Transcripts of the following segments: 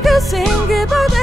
piacenza che potrà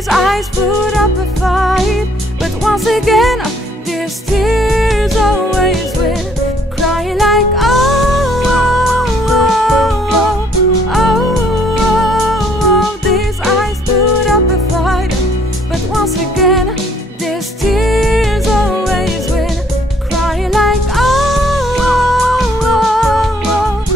his eyes put up a fight But once again, they're